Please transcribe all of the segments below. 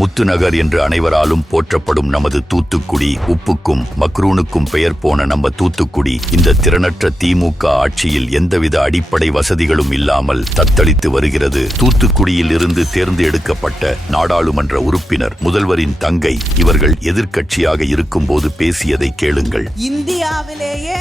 முத்துநகர் என்று அனைவராலும் போற்றப்படும் நமது தூத்துக்குடி உப்புக்கும் மக்ரூனுக்கும் பெயர் போன நம்ம தூத்துக்குடி இந்த திறனற்ற திமுக ஆட்சியில் எந்தவித அடிப்படை வசதிகளும் இல்லாமல் தத்தளித்து வருகிறது. தூத்துக்குடியில் இருந்து தேர்ந்து எடுக்கப்பட்ட நாடாளுமன்ற உறுப்பினர் முதல்வரின் தங்கை இவர்கள் எதிர்க்கட்சியாக இருக்கும்போது பேசியதை கேளுங்கள். இந்தியாவிலேயே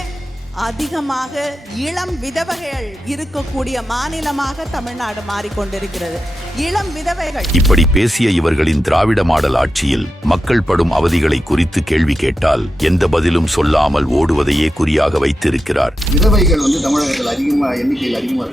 அதிகமாக இளம் விதவைகள் இருக்கக்கூடிய மாநிலமாக தமிழ்நாடு மாறிக்கொண்டிருக்கிறது. இளம் விதவைகள். இப்படி பேசிய இவர்களின் திராவிட மாடல் ஆட்சியில் மக்கள் படும் அவதிகளை குறித்து கேள்வி கேட்டால் எந்த பதிலும் சொல்லாமல் ஓடுவதையே குறியாக வைத்திருக்கிறார். விதவைகள் வந்து தமிழகத்தில் அதிகமாக எண்ணிக்கையில் அதிகமாக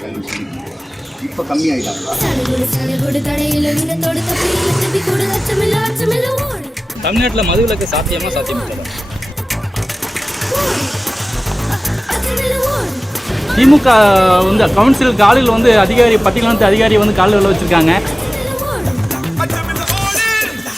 இப்போ ஓடு தமிழ்நாட்டில் மதுவிலக்கு சாத்தியமா சாத்தியம் திமுக வந்து கவுன்சில் காலையில் வந்து அதிகாரி பட்டியல் வந்து அதிகாரி வந்து காலையில் வச்சிருக்காங்க.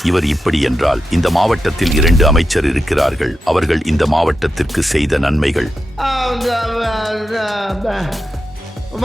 இவர் இப்படி என்றால் இந்த மாவட்டத்தில் இரண்டு அமைச்சர் இருக்கிறார்கள். அவர்கள் இந்த மாவட்டத்திற்கு செய்த நன்மைகள்.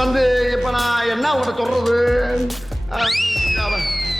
வந்து இப்போ நான் என்ன உங்கள்கிட்ட சொல்றது?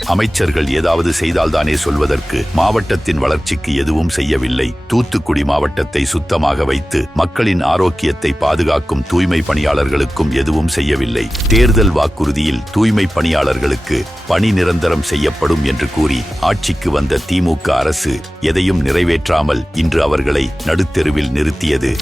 அமைச்சர்கள் ஏதாவது செய்தால்தானே சொல்வதற்கு மாவட்டத்தின் வளர்ச்சிக்கு எதுவும் செய்யவில்லை. தூத்துக்குடி மாவட்டத்தை சுத்தமாக வைத்து மக்களின் ஆரோக்கியத்தை பாதுகாக்கும் தூய்மை பணியாளர்களுக்கும் எதுவும் செய்யவில்லை. தேர்தல் வாக்குறுதியில் தூய்மை பணியாளர்களுக்கு பணி நிரந்தரம் செய்யப்படும் என்று கூறி ஆட்சிக்கு வந்த திமுக அரசு எதையும் நிறைவேற்றாமல் இன்று அவர்களை நடுத்தெருவில் நிறுத்தியது.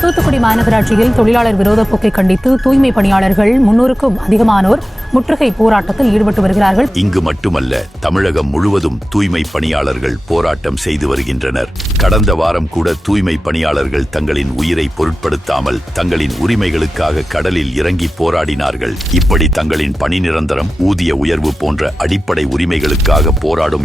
தூத்துக்குடி மாநகராட்சியில் தொழிலாளர் விரோத போக்கை கண்டித்து தூய்மை பணியாளர்கள் முன்னூறுக்கும் அதிகமானோர் முற்றுகை போராட்டத்தில் ஈடுபட்டு வருகிறார்கள். இங்கு மட்டுமல்ல தமிழகம் முழுவதும் தூய்மை பணியாளர்கள் போராட்டம் செய்து வருகின்றனர். கடந்த வாரம் கூட தூய்மை பணியாளர்கள் தங்களின் உயிரை பொருட்படுத்தாமல் தங்களின் உரிமைகளுக்காக கடலில் இறங்கி போராடினார்கள். இப்படி தங்களின் பணி நிரந்தரம் ஊதிய உயர்வு போன்ற அடிப்படை உரிமைகளுக்காக போராடும்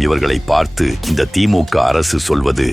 இவர்களை பார்த்து இந்த திமுக அரசு சொல்வது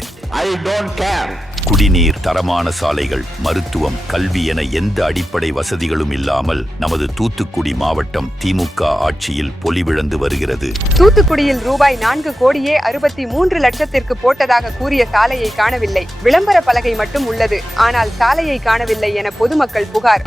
குடிநீர் தரமான சாலைகள் மருத்துவம் கல்வி என எந்த அடிப்படை வசதிகளும் இல்லாமல் நமது தூத்துக்குடி மாவட்டம் திமுக ஆட்சியில் பொலிவிழந்து வருகிறது. தூத்துக்குடியில் ரூபாய் நான்கு கோடியே அறுபத்தி மூன்று லட்சத்திற்கு போட்டதாக கூறிய சாலையை காணவில்லை. விளம்பர பலகை மட்டும் உள்ளது. ஆனால் சாலையை காணவில்லை என பொதுமக்கள் புகார்.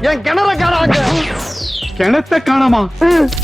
என் கிணற காணாங்க கிணத்த காணாமா?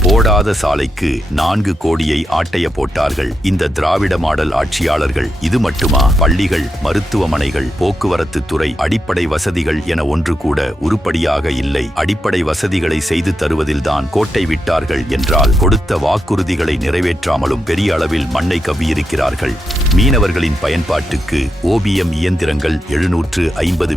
போடாத சாலைக்கு நான்கு கோடியை ஆட்டைய போட்டார்கள் இந்த திராவிட மாடல் ஆட்சியாளர்கள். இது மட்டுமா? பள்ளிகள் மருத்துவமனைகள் போக்குவரத்து துறை அடிப்படை வசதிகள் என ஒன்று கூட உருப்படியாக இல்லை. அடிப்படை வசதிகளை செய்து தருவதில்தான் கோட்டை விட்டார்கள் என்றால் கொடுத்த வாக்குறுதிகளை நிறைவேற்றாமலும் பெரிய அளவில் மண்ணை கவ்வியிருக்கிறார்கள். மீனவர்களின் பயன்பாட்டுக்கு ஓபிஎம் இயந்திரங்கள் எழுநூற்று ஐம்பது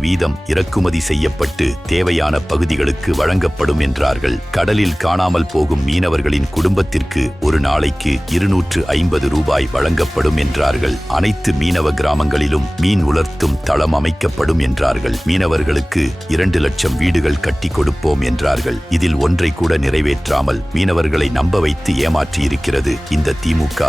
வீதம் இறக்குமதி செய்யப்பட்டு தேவையான பகுதிகளுக்கு வழங்கப்படும் என்றார்கள். கடலில் காணாமல் போகும் மீனவர்களின் குடும்பத்திற்கு ஒரு நாளைக்கு இருநூற்று ஐம்பது ரூபாய் வழங்கப்படும் என்றார்கள். அனைத்து மீனவ கிராமங்களிலும் மீன் உலர்த்தும் தளம் அமைக்கப்படும் என்றார்கள். மீனவர்களுக்கு இரண்டு லட்சம் வீடுகள் கட்டி கொடுப்போம் என்றார்கள். இதில் ஒன்றை கூட நிறைவேற்றாமல் மீனவர்களை நம்ப வைத்து ஏமாற்றியிருக்கிறது இந்த திமுக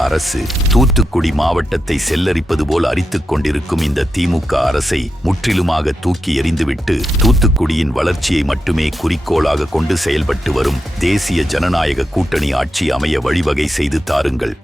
அரசு. தூத்துக்குடி மாவட்டத்தை செல்லரிப்பது போல் அரித்துக் கொண்டிருக்கும் இந்த திமுக அரசை முற்றிலுமாக தூக்கி எறிந்துவிட்டு தூத்துக்குடியின் வளர்ச்சியை மட்டுமே குறிக்கோளாக கொண்டு செயல்பட்டு செயல்பட்டு வரும் தேசிய ஜனநாயக கூட்டணி ஆட்சி அமைய வழிவகை செய்து தாருங்கள்.